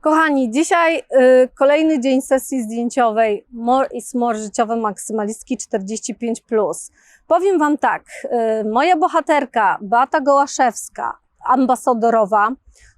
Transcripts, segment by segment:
Kochani, dzisiaj y, kolejny dzień sesji zdjęciowej More is More życiowe maksymalistki 45+. Powiem Wam tak, y, moja bohaterka Beata Gołaszewska, ambasadorowa,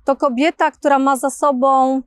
to kobieta, która ma za sobą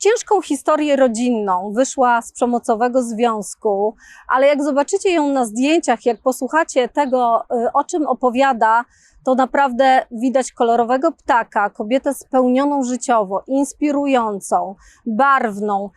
ciężką historię rodzinną. Wyszła z przemocowego związku, ale jak zobaczycie ją na zdjęciach, jak posłuchacie tego, y, o czym opowiada, to naprawdę widać kolorowego ptaka, kobietę spełnioną życiowo, inspirującą, barwną.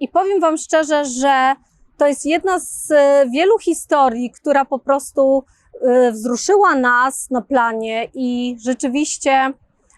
I powiem Wam szczerze, że to jest jedna z e, wielu historii, która po prostu e, wzruszyła nas na planie i rzeczywiście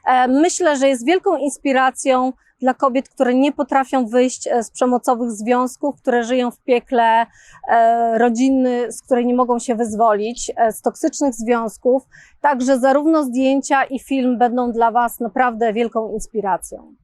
e, myślę, że jest wielką inspiracją dla kobiet, które nie potrafią wyjść e, z przemocowych związków, które żyją w piekle e, rodziny, z której nie mogą się wyzwolić, e, z toksycznych związków. Także zarówno zdjęcia i film będą dla Was naprawdę wielką inspiracją.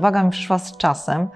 Odwaga mi przyszła z czasem,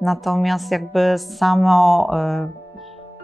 natomiast jakby samo,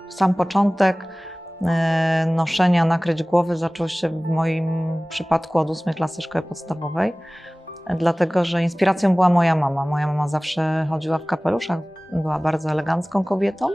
y, sam początek y, noszenia nakryć głowy zaczął się w moim przypadku od ósmej klasy szkoły podstawowej, dlatego że inspiracją była moja mama. Moja mama zawsze chodziła w kapeluszach, była bardzo elegancką kobietą.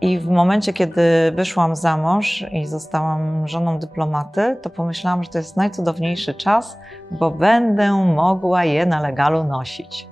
I w momencie, kiedy wyszłam za mąż i zostałam żoną dyplomaty, to pomyślałam, że to jest najcudowniejszy czas, bo będę mogła je na legalu nosić.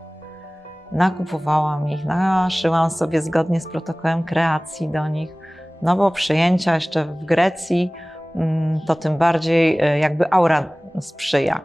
Nakupowałam ich, naszyłam sobie zgodnie z protokołem kreacji do nich, no bo przyjęcia jeszcze w Grecji mm, to tym bardziej e, jakby aura sprzyja.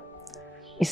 I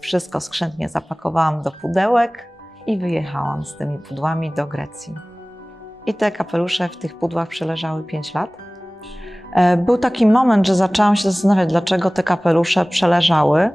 wszystko skrzętnie zapakowałam do pudełek i wyjechałam z tymi pudłami do Grecji. I te kapelusze w tych pudłach przeleżały 5 lat. E, Był taki moment, że zaczęłam się zastanawiać, dlaczego te kapelusze przeleżały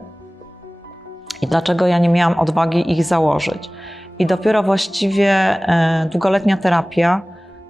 i dlaczego ja nie miałam odwagi ich założyć. I dopiero właściwie e, długoletnia terapia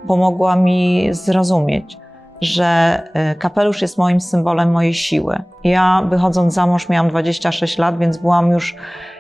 pomogła mi zrozumieć, że e, kapelusz jest moim symbolem mojej siły. Ja wychodząc za mąż miałam 26 lat, więc byłam już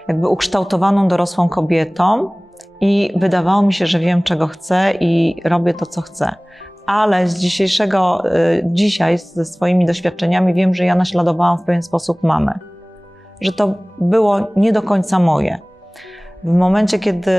jakby ukształtowaną dorosłą kobietą i wydawało mi się, że wiem czego chcę i robię to, co chcę. Ale z dzisiejszego, e, dzisiaj ze swoimi doświadczeniami wiem, że ja naśladowałam w pewien sposób mamę. Że to było nie do końca moje. W momencie, kiedy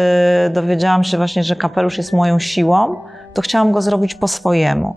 dowiedziałam się właśnie, że kapelusz jest moją siłą, to chciałam go zrobić po swojemu.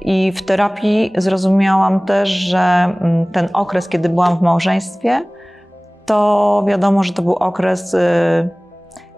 I w terapii zrozumiałam też, że mm, ten okres, kiedy byłam w małżeństwie, to wiadomo, że to był okres, y,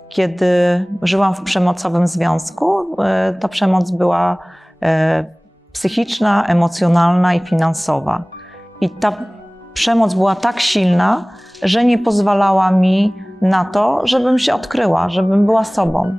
kiedy żyłam w przemocowym związku. Y, Ta przemoc była y, psychiczna, emocjonalna i finansowa. I ta przemoc była tak silna, że nie pozwalała mi na to, żebym się odkryła, żebym była sobą.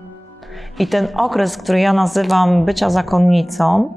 I ten okres, który ja nazywam bycia zakonnicą,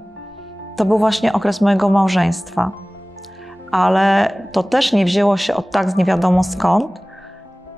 to był właśnie okres mojego małżeństwa. Ale to też nie wzięło się od tak z nie wiadomo skąd,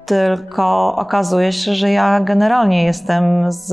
tylko okazuje się, że ja generalnie jestem z,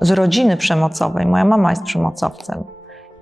z rodziny przemocowej. Moja mama jest przemocowcem.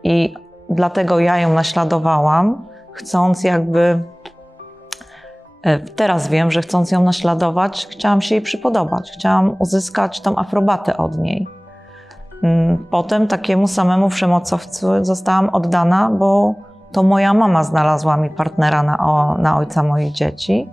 I dlatego ja ją naśladowałam, chcąc jakby Teraz wiem, że chcąc ją naśladować, chciałam się jej przypodobać, chciałam uzyskać tą aprobatę od niej. Mm, Potem takiemu samemu przemocowcu zostałam oddana, bo to moja mama znalazła mi partnera na, o, na ojca moich dzieci.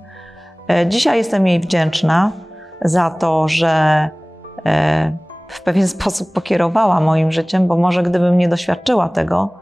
E, Dzisiaj jestem jej wdzięczna za to, że e, w pewien sposób pokierowała moim życiem, bo może gdybym nie doświadczyła tego,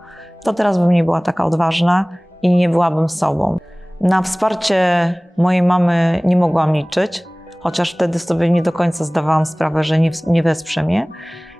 to teraz bym nie była taka odważna i nie byłabym sobą. Na wsparcie mojej mamy nie mogłam liczyć, chociaż wtedy sobie nie do końca zdawałam sprawę, że nie, nie wesprze mnie.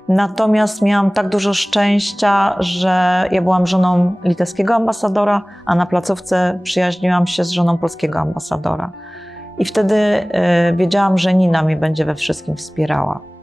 Natomiast miałam tak dużo szczęścia, że ja byłam żoną litewskiego ambasadora, a na placówce przyjaźniłam się z żoną polskiego ambasadora. I wtedy e, wiedziałam, że Nina mnie będzie we wszystkim wspierała.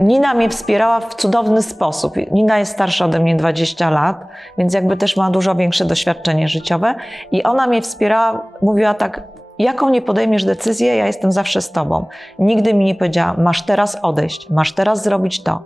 Nina mnie wspierała w cudowny sposób. Nina jest starsza ode mnie 20 lat, więc jakby też ma dużo większe doświadczenie życiowe. I ona mnie wspierała, mówiła tak, jaką nie podejmiesz decyzję, ja jestem zawsze z tobą. Nigdy mi nie powiedziała, masz teraz odejść, masz teraz zrobić to.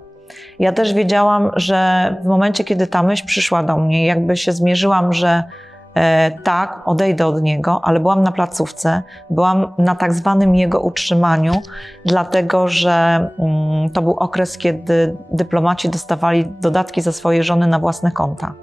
Ja też wiedziałam, że w momencie, kiedy ta myśl przyszła do mnie, jakby się zmierzyłam, że tak, odejdę od niego, ale byłam na placówce, byłam na tak zwanym jego utrzymaniu, dlatego że mm, to był okres, kiedy dyplomaci dostawali dodatki za swoje żony na własne konta.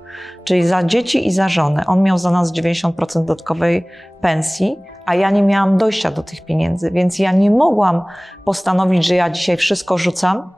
Czyli za dzieci i za żonę. On miał za nas 90% dodatkowej pensji, a ja nie miałam dojścia do tych pieniędzy, więc ja nie mogłam postanowić, że ja dzisiaj wszystko rzucam,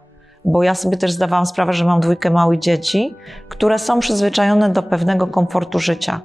bo ja sobie też zdawałam sprawę, że mam dwójkę małych dzieci, które są przyzwyczajone do pewnego komfortu życia.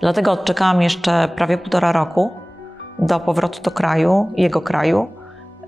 Dlatego odczekałam jeszcze prawie półtora roku do powrotu do kraju, jego kraju.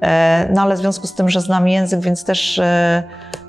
E, No ale w związku z tym, że znam język, więc też e,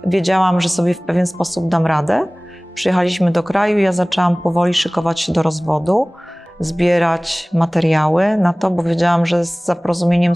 wiedziałam, że sobie w pewien sposób dam radę. Przyjechaliśmy do kraju, ja zaczęłam powoli szykować się do rozwodu, zbierać materiały na to, bo wiedziałam, że z zaporozumieniem,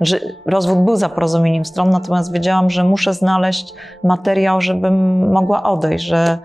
że rozwód był za porozumieniem stron, natomiast wiedziałam, że muszę znaleźć materiał, żebym mogła odejść, że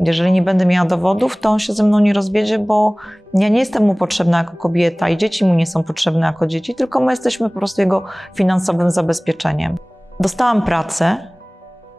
jeżeli nie będę miała dowodów, to on się ze mną nie rozwiedzie, bo ja nie jestem mu potrzebna jako kobieta i dzieci mu nie są potrzebne jako dzieci, tylko my jesteśmy po prostu jego finansowym zabezpieczeniem. Dostałam pracę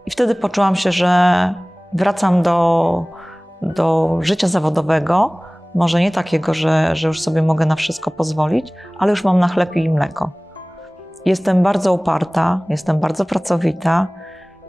i wtedy poczułam się, że wracam do, do życia zawodowego. Może nie takiego, że, że już sobie mogę na wszystko pozwolić, ale już mam na chleb i mleko. Jestem bardzo uparta, jestem bardzo pracowita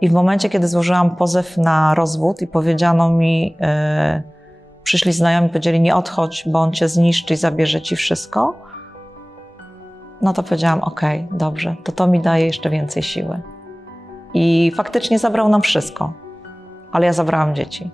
i w momencie, kiedy złożyłam pozew na rozwód i powiedziano mi, yy, przyszli znajomi, powiedzieli nie odchodź, bo on cię zniszczy i zabierze ci wszystko, no to powiedziałam, okej, dobrze, to to mi daje jeszcze więcej siły. I faktycznie zabrał nam wszystko, ale ja zabrałam dzieci.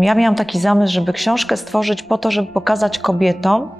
Ja miałam taki zamysł, żeby książkę stworzyć po to, żeby pokazać kobietom,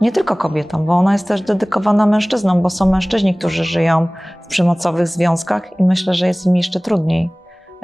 nie tylko kobietom, bo ona jest też dedykowana mężczyznom, bo są mężczyźni, którzy żyją w przemocowych związkach i myślę, że jest im jeszcze trudniej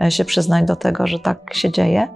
e, się przyznać do tego, że tak się dzieje.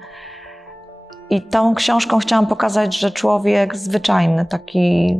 I tą książką chciałam pokazać, że człowiek zwyczajny, taki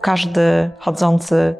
każdy chodzący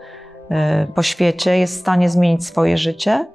e, po świecie jest w stanie zmienić swoje życie,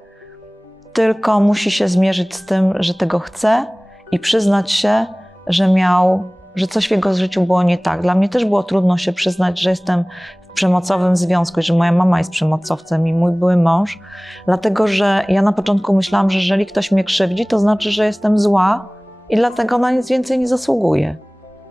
tylko musi się zmierzyć z tym, że tego chce i przyznać się, że miał, że coś w jego życiu było nie tak. Dla mnie też było trudno się przyznać, że jestem w przemocowym związku i że moja mama jest przemocowcem i mój były mąż, dlatego że ja na początku myślałam, że jeżeli ktoś mnie krzywdzi, to znaczy, że jestem zła i dlatego na nic więcej nie zasługuję.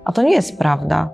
A to nie jest prawda.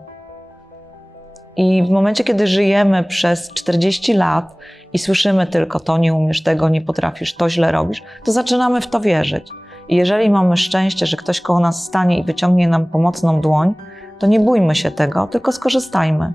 I w momencie, kiedy żyjemy przez 40 lat i słyszymy tylko to, nie umiesz tego, nie potrafisz, to źle robisz, to zaczynamy w to wierzyć. I jeżeli mamy szczęście, że ktoś koło nas stanie i wyciągnie nam pomocną dłoń, to nie bójmy się tego, tylko skorzystajmy.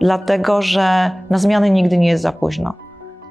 Dlatego, że na zmiany nigdy nie jest za późno.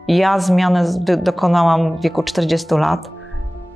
Ja zmiany dy- dokonałam w wieku 40 lat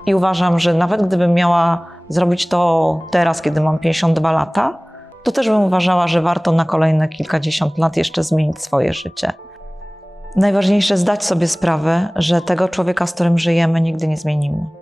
i uważam, że nawet gdybym miała zrobić to teraz, kiedy mam 52 lata, to też bym uważała, że warto na kolejne kilkadziesiąt lat jeszcze zmienić swoje życie. Najważniejsze zdać sobie sprawę, że tego człowieka, z którym żyjemy, nigdy nie zmienimy.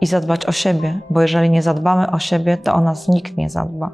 I zadbać o siebie, bo jeżeli nie zadbamy o siebie, to o nas nikt nie zadba.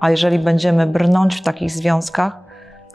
A jeżeli będziemy brnąć w takich związkach,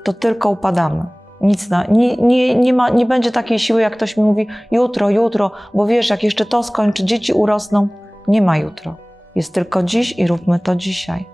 to tylko upadamy. Nic na, nie, nie, nie, ma, nie będzie takiej siły, jak ktoś mi mówi jutro, jutro, bo wiesz, jak jeszcze to skończy, dzieci urosną. Nie ma jutro. Jest tylko dziś i róbmy to dzisiaj.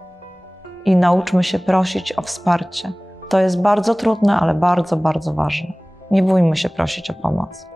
I nauczmy się prosić o wsparcie. To jest bardzo trudne, ale bardzo, bardzo ważne. Nie bójmy się prosić o pomoc.